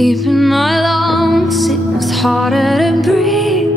Deep in my lungs, it was harder to breathe.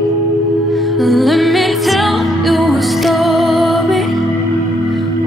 Let me tell you a story.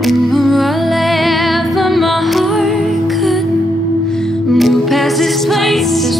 Remember I left, but my heart couldn't move past this place.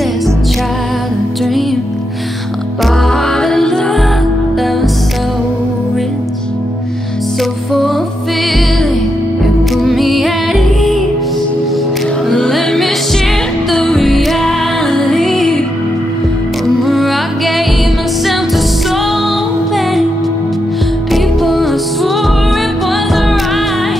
A child I dreamed.